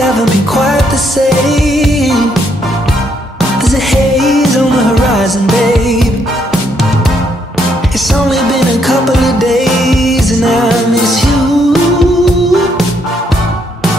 ever be quite the same. There's a haze on the horizon, babe. It's only been a couple of days and I miss you.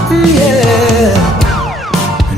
Mm, Yeah,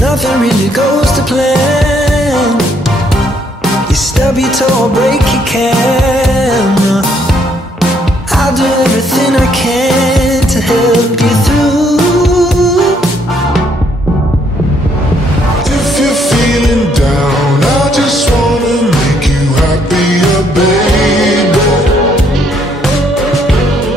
nothing really goes to plan. You stub your toe break your camera.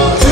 If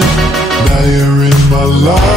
Now you're in my life.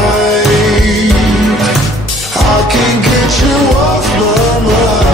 I can't get you off my mind.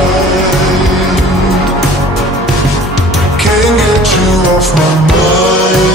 Can't get you off my mind.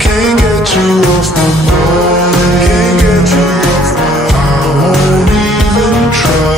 Can't get you off my mind. Can't get you off my mind. I won't even try.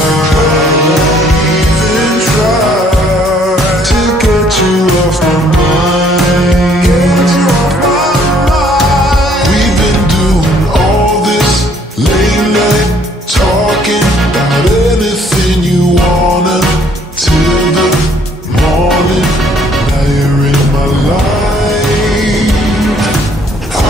To get you off my mind.